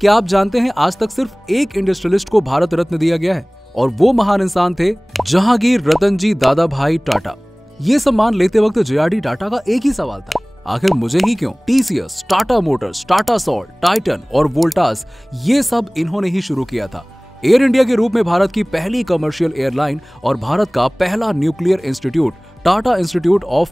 क्या आप जानते हैं आज तक सिर्फ़ एक इंडस्ट्रियलिस्ट को भारत रत्न दिया गया है? और वो महान इंसान थे जहांगीर रतन जी दादा भाई टाटा। ये सम्मान लेते वक्त जेआरडी टाटा का एक ही सवाल था, आखिर मुझे ही क्यों? TCS, Tata Motors, Tata Salt, Titan और वोल्टास, ये सब इन्होंने ही शुरू किया था। एयर इंडिया के रूप में भारत की पहली कमर्शियल एयरलाइन और भारत का पहला nuclear institute Tata Institute of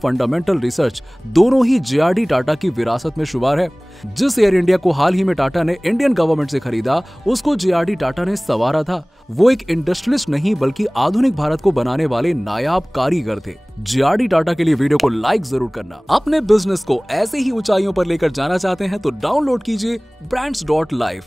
Fundamental Research दोनों ही जेआरडी टाटा की विरासत में शुमार है। जिस एयर इंडिया को हाल ही में टाटा ने इंडियन गवर्नमेंट से खरीदा, उसको जेआरडी टाटा ने सवारा था। वो एक इंडस्ट्रियलिस्ट नहीं, बल्कि आधुनिक भारत को बनाने वाले नायाब कारीगर थे। जेआरडी टाटा के लिए वीडियो को लाइक ज़रूर करना। अपने बिज़नेस को ऐसे ही ऊंचाइयों पर लेकर जाना चाहते हैं तो डाउनलोड कीजिए ब्रांड्स डॉट लाइफ